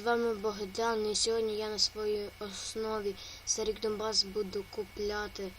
вами Богдан і сьогодні я на своїй основі Старик Донбас буду купляти.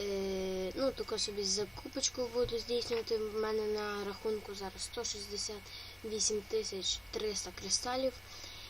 Е, ну, таку собі закупочку буду здійснювати. В мене на рахунку зараз 168 тисяч 300 кристалів.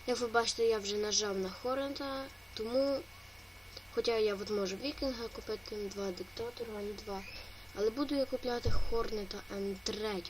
Як ви бачите, я вже нажав на Хорента, тому, хоча я от можу Вікінга купити, два диктатора, а не два. Але буду я купляти Хорнета М3.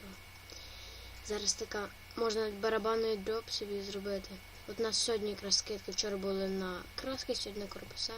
Зараз така можна навіть барабанний дроп собі зробити. От у нас сьогодні якраз скидки вчора були на краски, сьогодні на корпуса.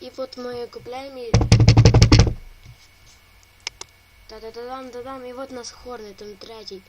І от ми купляємо і... Та-та-та-дам, та-дам, і от у нас Хорнет М3.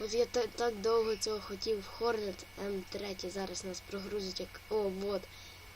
От я так, довго цього хотів. Хорнет М3 зараз нас прогрузить як. О, от.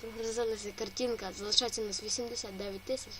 Прогрузилася картинка. Залишається у нас 89 тисяч.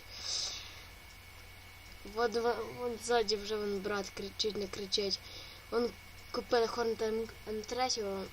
Вот, вон ззаді вже вон брат кричить, не кричить. Он купили Хорнета М3.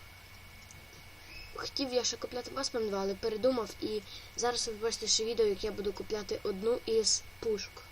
Хотів я ще купляти Васпам 2, але передумав і зараз ви бачите ще відео, як я буду купляти одну із пушок.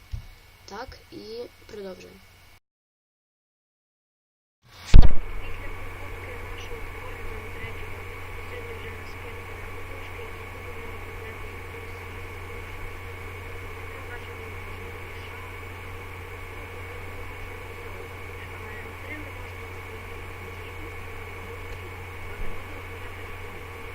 Так, і продовжуємо.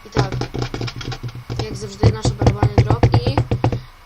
І так, як завжди, наш барабанний дроп і.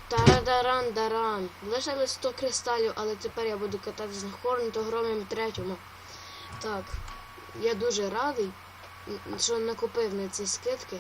Тарадаран даран. Лишили 100 кристалів, але тепер я буду кататися на хорнету громом третьому. Так, я дуже радий, що накупив на ці скидки.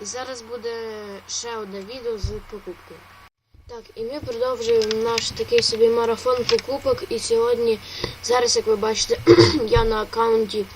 І зараз буде ще одне відео з покупкою. Так, і ми продовжуємо наш такий собі марафон покупок. І сьогодні, зараз, як ви бачите, я на аккаунті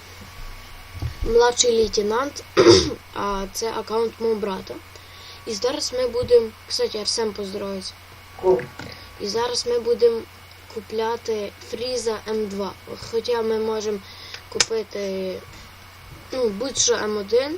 младший лейтенант, а це аккаунт мого брата. І зараз ми будемо, кстати, Арсен поздоровиться. І зараз ми будемо купляти Фріза М2. Хоча ми можемо купити ну, будь-що М1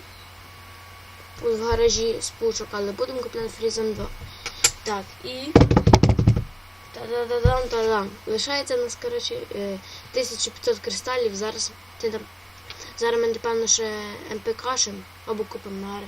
в гаражі з пушок, але будемо купляти Фріза М2. Так, і. Та-да-да-дам, та-дам. Лишається у нас, коротше, е, 1500 кристалів. Зараз ти там. Зараз ми, напевно, ще МПКшим або купимо нари.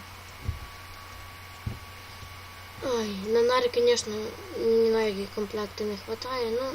Ой, на нари, звісно, ні на які комплекти не вистачає, ну.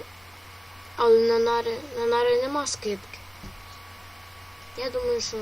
Але на нари, на нари нема скидки. Я думаю, що.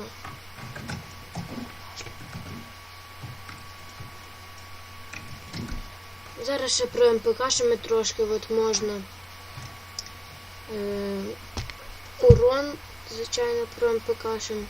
Зараз ще про МПКшими трошки от можна. Е, урон, звичайно, про МПКшим.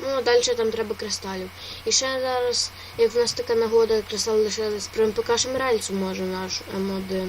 Ну, а далі там треба кристалів. І ще зараз, як в нас така нагода, кристал лишились про МПКшим рельсу може наш М1.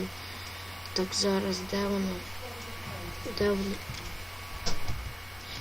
Так, зараз, де воно? Де воно?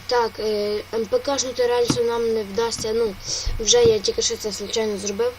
Так, е, МПКшнути рельсу нам не вдасться. Ну, вже я тільки що це случайно зробив.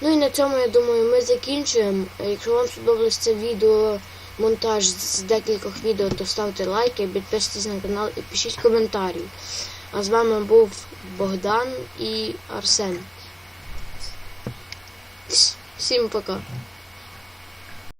Ну і на цьому, я думаю, ми закінчуємо. Якщо вам сподобалось це відео, монтаж з декількох відео, то ставте лайки, підписуйтесь на канал і пишіть коментарі. А з вами був Богдан і Арсен. Всім пока.